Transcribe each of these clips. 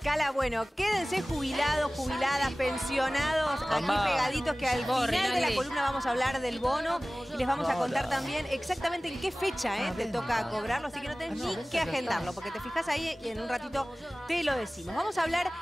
escala. Bueno, quédense jubilados, jubiladas, pensionados, aquí pegaditos que al final de la columna vamos a hablar del bono y les vamos a contar también exactamente en qué fecha eh, te toca cobrarlo, así que no tenés ni que agendarlo, porque te fijas ahí y en un ratito te lo decimos. Vamos a hablar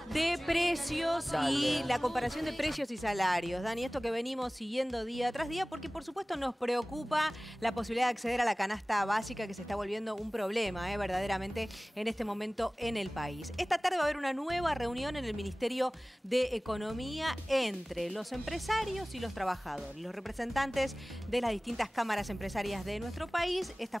de precios y la comparación de precios y salarios. Dani, esto que venimos siguiendo día tras día, porque por supuesto nos preocupa la posibilidad de acceder a la canasta básica que se está volviendo un problema, eh, verdaderamente, en este momento en el país. Esta tarde va a haber una nueva reunión en el Ministerio de Economía entre los empresarios y los trabajadores, los representantes de las distintas cámaras empresarias de nuestro país. Esta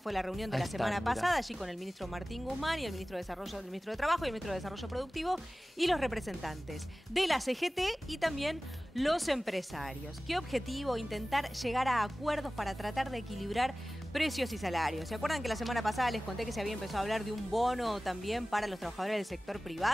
fue la reunión de la semana pasada, allí con el ministro Martín Guzmán y el ministro de Desarrollo, el ministro de Trabajo y el ministro de Desarrollo Productivo y los representantes de la CGT y también los empresarios. ¿Qué objetivo? Intentar llegar a acuerdos para tratar de equilibrar precios y salarios. ¿Se acuerdan que la semana pasada les conté que se había empezado a hablar de un bono también para los trabajadores del sector privado?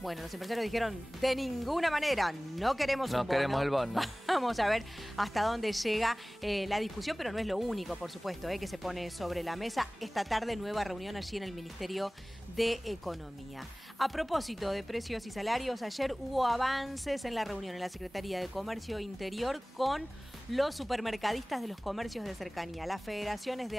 Bueno, los empresarios dijeron, de ninguna manera, no queremos un bono. No queremos el bono. Vamos a ver hasta dónde llega eh, la discusión, pero no es lo único, por supuesto, eh, que se pone sobre la mesa. Esta tarde, nueva reunión allí en el Ministerio de Economía. A propósito de precios y salarios, ayer hubo avances en la reunión en la Secretaría de Comercio Interior con los supermercadistas de los comercios de cercanía, las federaciones de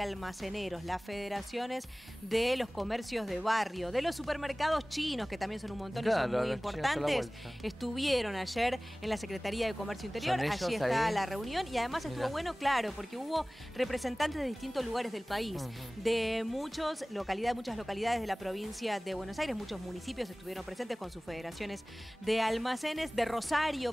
almaceneros, las federaciones de los comercios de barrio, de los supermercados chinos, que también son un montón y son muy importantes, estuvieron ayer en la Secretaría de Comercio Interior, allí está la reunión y además estuvo bueno, claro, porque hubo representantes de distintos lugares del país, de muchos localidades, muchas localidades de la provincia de Buenos Aires, muchos municipios estuvieron presentes con sus federaciones de almacenes, de Rosario,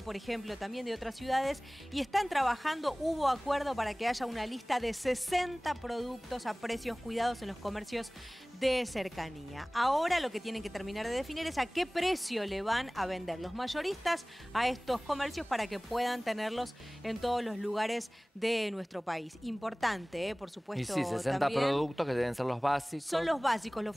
por ejemplo, también de otras ciudades, y están trabajando hubo acuerdo para que haya una lista de 60 productos a precios cuidados en los comercios de cercanía. Ahora lo que tienen que terminar de definir es a qué precio le van a vender los mayoristas a estos comercios para que puedan tenerlos en todos los lugares de nuestro país. Importante, ¿eh? por supuesto. Y sí, 60 productos que deben ser los básicos. Son los básicos, los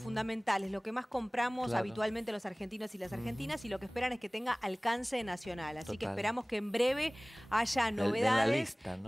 fundamentales, lo que más compramos habitualmente los argentinos y las argentinas y lo que esperan es que tenga alcance nacional. Así que esperamos que en breve haya novedades.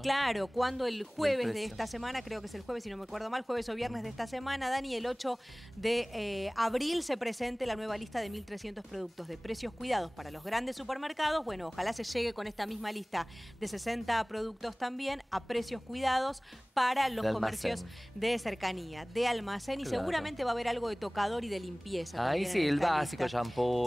Claro, cuando el jueves de esta semana, creo que es el jueves, si no me acuerdo mal, jueves o viernes de esta semana, Dani, el 8 de eh, abril se presente la nueva lista de 1.300 productos de precios cuidados para los grandes supermercados. Bueno, ojalá se llegue con esta misma lista de 60 productos también a precios cuidados para los comercios de cercanía, de almacén y seguramente va a haber algo de tocador y de limpieza. Ahí sí, el básico, shampoo,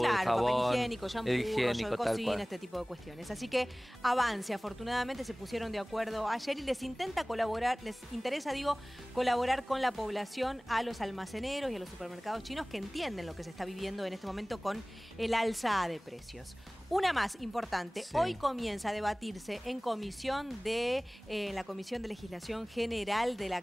claro, papel higiénico, shampoo, higiénico, de cocina, este tipo de cuestiones. Así que avance, afortunadamente se pusieron de acuerdo ayer y les intenta colaborar, les interesa, digo, colaborar con la población, a los almacenes y a los supermercados chinos que entienden lo que se está viviendo en este momento con el alza de precios. Una más importante, hoy comienza a debatirse en comisión de eh, la Comisión de Legislación General de la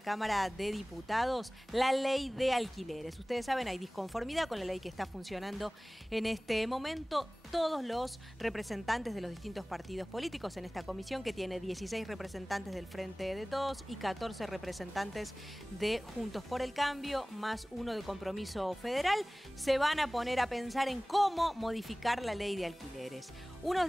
Cámara de Diputados la ley de alquileres. Ustedes saben, hay disconformidad con la ley que está funcionando en este momento. Todos los representantes de los distintos partidos políticos en esta comisión, que tiene 16 representantes del Frente de Todos y 14 representantes de Juntos por el Cambio, más uno de Compromiso Federal, se van a poner a pensar en cómo modificar la ley de alquileres. Unos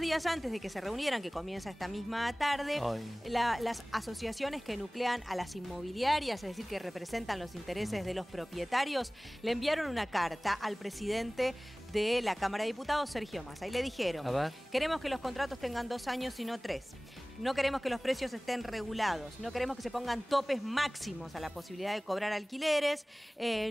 días antes de que se reunieran, que comienza esta misma tarde, las asociaciones que nuclean a las inmobiliarias, es decir, que representan los intereses mm. de los propietarios, le enviaron una carta al presidente de la Cámara de Diputados, Sergio Massa. Y le dijeron, queremos que los contratos tengan dos años y no tres. No queremos que los precios estén regulados. No queremos que se pongan topes máximos a la posibilidad de cobrar alquileres. Eh,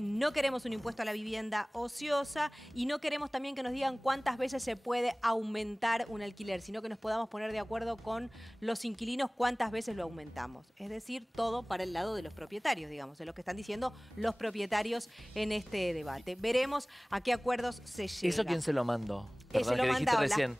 no queremos un impuesto a la vivienda ociosa. Y no queremos también que nos digan cuántas veces se puede aumentar un alquiler, sino que nos podamos poner de acuerdo con los inquilinos cuántas veces lo aumentamos. Es decir, todo para el lado de los propietarios, digamos, de lo que están diciendo los propietarios en este debate. Veremos a qué acuerdos se ¿Eso quién se lo mandó? Perdón, se lo mandó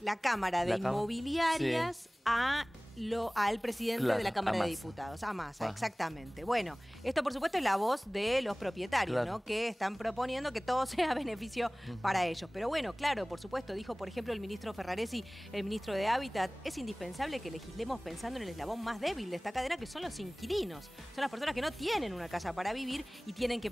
la, Cámara de Inmobiliarias a lo, al presidente de la Cámara de Diputados, a Massa, exactamente. Bueno, esto por supuesto es la voz de los propietarios, ¿no? Que están proponiendo que todo sea beneficio para ellos. Pero bueno, claro, por supuesto, dijo por ejemplo el ministro Ferraresi, el ministro de Hábitat, es indispensable que legislemos pensando en el eslabón más débil de esta cadena, que son los inquilinos. Son las personas que no tienen una casa para vivir y tienen que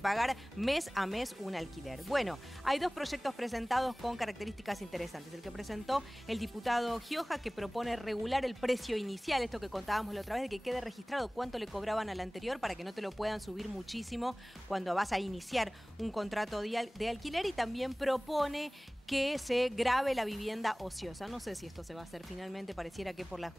pagar mes a mes un alquiler. Bueno, hay dos proyectos presentados con características interesantes. El que presentó el diputado Gioja, que propone regular el precio inicial esto que contábamos la otra vez, de que quede registrado cuánto le cobraban al anterior para que no te lo puedan subir muchísimo cuando vas a iniciar un contrato de alquiler. Y también propone que se grave la vivienda ociosa. No sé si esto se va a hacer finalmente, pareciera que por la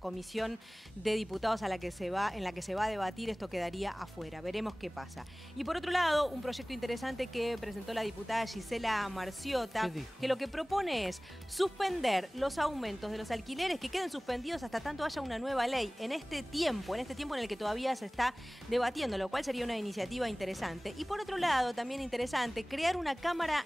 comisión de diputados a la que se va, en la que se va a debatir esto quedaría afuera. Veremos qué pasa. Y por otro lado, un proyecto interesante que presentó la diputada Gisela Marciota, que lo que propone es suspender los aumentos de los alquileres que queden suspendidos hasta tanto haya una nueva ley en este tiempo, en este tiempo en el que todavía se está debatiendo, lo cual sería una iniciativa interesante. Y por otro lado, también interesante, crear una Cámara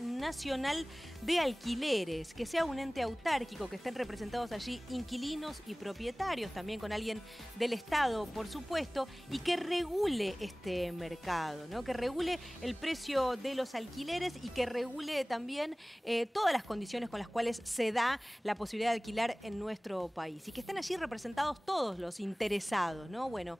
Nacional de Alquileres, que sea un ente autárquico, que estén representados allí inquilinos y propietarios, también con alguien del Estado, por supuesto, y que regule este mercado, ¿no? que regule el precio de los alquileres y que regule también eh, todas las condiciones con las cuales se da la posibilidad de alquilar en nuestro país. Y que estén allí representados todos los interesados, ¿no? Bueno,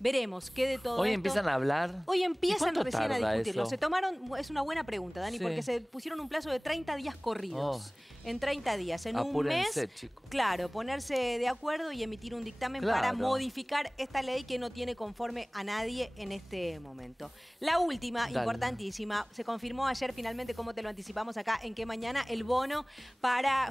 veremos qué de todo Hoy empiezan a hablar. Hoy empiezan recién a discutirlo. Se tomaron, es una buena pregunta, Dani, porque se pusieron un plazo de 30 días corridos. Oh. En 30 días, en un mes. Claro, ponerse de acuerdo y emitir un dictamen para modificar esta ley que no tiene conforme a nadie en este momento. La última, importantísima, se confirmó ayer finalmente, como te lo anticipamos acá, en que mañana el bono para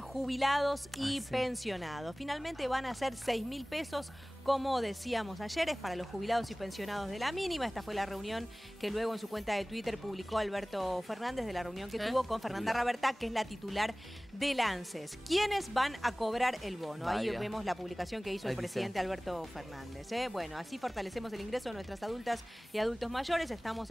jubilados y ah, pensionados. Finalmente van a ser 6 mil pesos como decíamos ayer, es para los jubilados y pensionados de la mínima. Esta fue la reunión que luego en su cuenta de Twitter publicó Alberto Fernández de la reunión que ¿Eh? tuvo con Fernanda Raberta, que es la titular de Lances. ¿Quiénes van a cobrar el bono? Ahí vemos la publicación que hizo el presidente Alberto Fernández. ¿eh? Bueno, así fortalecemos el ingreso de nuestras adultas y adultos mayores. Estamos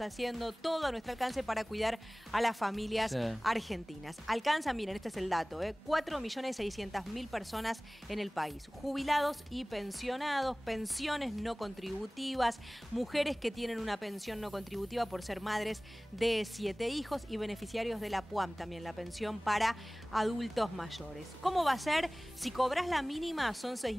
haciendo todo a nuestro alcance para cuidar a las familias argentinas. Alcanza, miren, este es el dato, ¿eh? 4.600.000 personas en el país, jubilados y pensionados pensiones no contributivas, mujeres que tienen una pensión no contributiva por ser madres de siete hijos y beneficiarios de la PUAM también, la pensión para adultos mayores. ¿Cómo va a ser? Si cobras la mínima son 6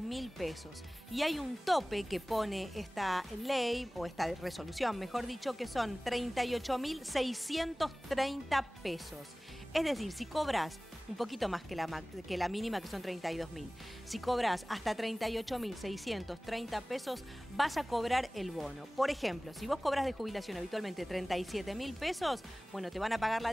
mil pesos y hay un tope que pone esta ley o esta resolución, mejor dicho, que son 38.630 pesos. Es decir, si cobras un poquito más que la, que la mínima, que son 32 mil. Si cobras hasta 38.630 pesos, vas a cobrar el bono. Por ejemplo, si vos cobras de jubilación habitualmente 37 mil pesos, bueno, te van a pagar la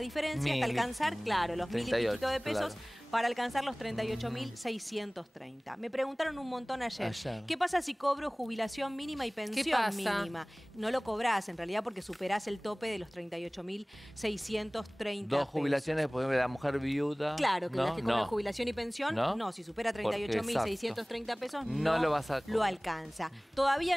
diferencia hasta alcanzar, claro, los mil y piquito de pesos para alcanzar los 38.630. Me preguntaron un montón ayer, ¿qué pasa si cobro jubilación mínima y pensión mínima? No lo cobrás en realidad porque superás el tope de los 38.630 Dos jubilaciones, por ejemplo, la mujer viuda. Claro, que ¿No? con jubilación y pensión, no, si supera 38.630 pesos, no, lo, vas a lo alcanza. Todavía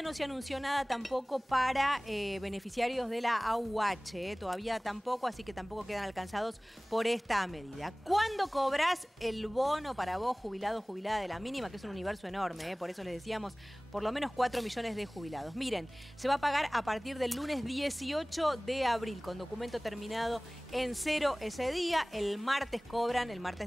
no se anunció nada tampoco para eh, beneficiarios de la AUH, eh, todavía tampoco, así que tampoco quedan alcanzados por esta medida. ¿Cuándo cobras el bono para vos, jubilado, jubilada de la mínima, que es un universo enorme, ¿eh? por eso les decíamos, por lo menos 4 millones de jubilados. Miren, se va a pagar a partir del lunes 18 de abril, con documento terminado en cero ese día. El martes cobran, el martes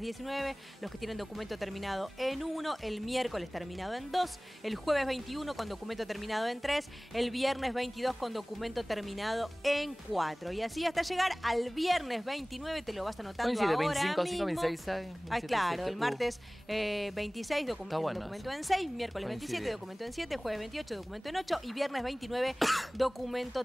19, los que tienen documento terminado en 1, el miércoles terminado en 2, el jueves 21 con documento terminado en 3, el viernes 22 con documento terminado en 4. Y así hasta llegar al viernes 29, te lo vas anotando ahora 25, mismo. 26, Ah, claro, el martes 26, eh, documento en 6, miércoles 27, documento en 7, jueves 28, documento en 8 y viernes 29, documento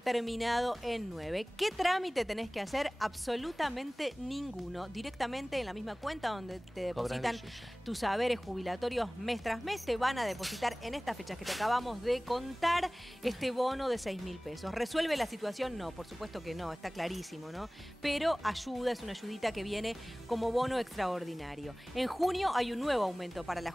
terminado en 9. ¿Qué trámite tenés que hacer? Absolutamente ninguno. Directamente en la misma cuenta donde te depositan tus saberes jubilatorios mes tras mes, te van a depositar en estas fechas que te acabamos de contar este bono de 6 mil pesos. ¿Resuelve la situación? No, por supuesto que no, está clarísimo, ¿no? Pero ayuda, es una ayudita que viene como bono extraordinario. En junio hay un nuevo aumento para las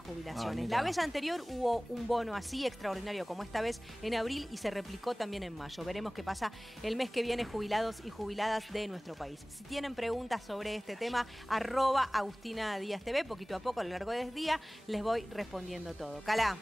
jubilaciones. Ah, la vez anterior hubo un bono así extraordinario como esta vez en abril y se replicó también en mayo. Veremos qué pasa el mes que viene jubilados y jubiladas de nuestro país. Si tienen preguntas sobre este tema, arroba Agustina Díaz TV, poquito a poco a lo largo del día les voy respondiendo todo. Cala.